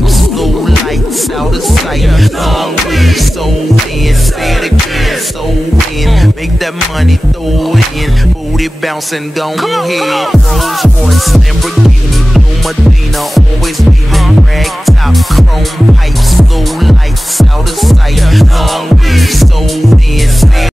pipes, low lights, out of sight. Long way, so in, say it again, so in. Make that money, throw it in. Booty bouncing, go ahead. Rolls Royce, Lamborghini, Blue Medina.